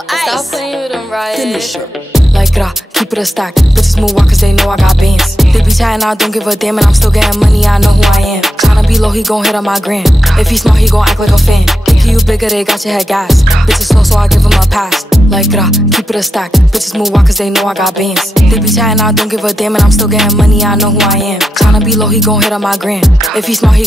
Real ice. Stop playing with them riots. Finisher like grah, keep it a stack. Bitches move walk cause they know I got bands. They be chatting, I don't give a damn, and I'm still getting money, I know who I am. Tryna be low, he gon' hit on my gram. If he smart, he gon' act like a fan. Think you bigger, they got your head gas. Bitches slow, so I give him a pass. Like grah, keep it a stack. Bitches move walk cause they know I got bands. They be chatting, I don't give a damn, and I'm still getting money, I know who I am. Tryna be low, he gon' hit on my gram. If he smart, he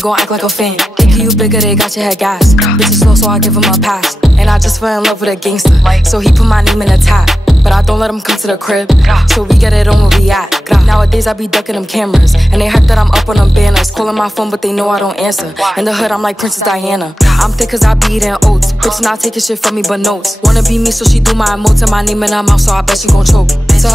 gon' act like a fan. Think you bigger, they got your head gas. Bitches slow, so I give him a pass. And I just fell in love with a gangster. So he put my name in the top. But I don't let him come to the crib. So we get it on where we at. Nowadays I be ducking them cameras. And they hype that I'm up on them banners. Calling my phone, but they know I don't answer. In the hood, I'm like Princess Diana. I'm thick cause I be eating oats. Bitch not taking shit from me but notes. Wanna be me, so she do my emotes and my name in her mouth, so I bet she gon' choke. Tell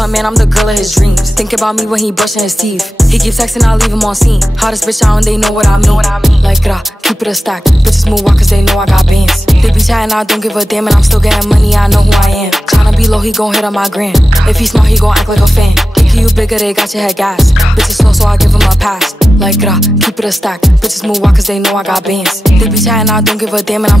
her man I'm the girl of his dreams. Think about me when he brushing his teeth. He keep texting, I leave him on seen. Hottest bitch out and they know what I mean. Like, rah, keep it a stack. Bitches move walk ah, cause they know I got bands. They be chatting, I don't give a damn, and I'm still getting money, I know who I am. Tryna be low, he gon' hit on my gram. If he smart, he gon' act like a fan. Think you bigger, they got your head gas. Bitches slow, so I give him a pass. Like, rah, keep it a stack. Bitches move walk cause they know I got bands. They be chatting, I don't give a damn, and I'm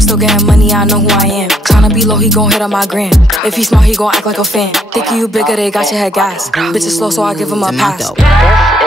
still getting money, I know who I am. Tryna be low, he gon' hit on my gram. If he smart, he gon' act like a fan. Think you bigger, they got your head gas. Bitches slow, so I give him a pass.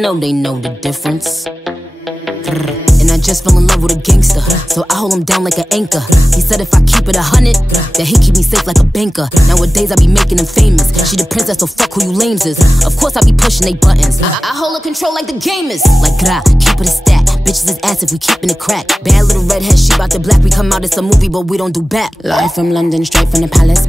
Know they know the difference. And I just fell in love with a gangster. So I hold him down like an anchor. He said if I keep it a hundred, that he keep me safe like a banker. Nowadays I be making him famous. She the princess, so fuck who you lames is. Of course I be pushing they buttons. I, I hold her control like the gamers. Like gra, keep it a stack. Bitches is ass if we keeping it crack. Bad little redhead, she bout the black. We come out, it's a movie, but we don't do back. Live from London, straight from the palace.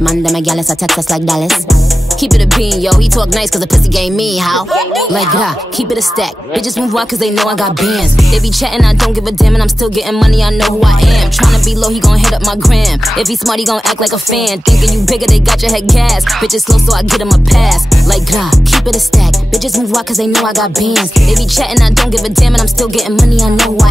Monday, my gallus, I text us like Dallas. Keep it a bean, yo. He talk nice cause the pussy game me, how? Like gra, keep it a stack. Bitches move on cause they know I got bands. They be chatting, I don't give a damn, and I'm still getting money, I know who I am. Tryna be low, he gon' hit up my gram. If he smart, he gon' act like a fan. Thinking you bigger, they got your head gas. Bitches slow, so I get him a pass. Like gra, keep it a stack. Bitches move on cause they know I got bands. They be chatting, I don't give a damn, and I'm still getting money, I know who I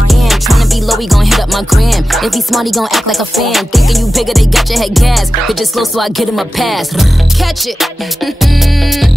am. Tryna he gon' hit up my gram. If he smart, he gon' act like a fan. Thinking you bigger, they got your head gas. Bitches slow, so I get him a pass. Catch it.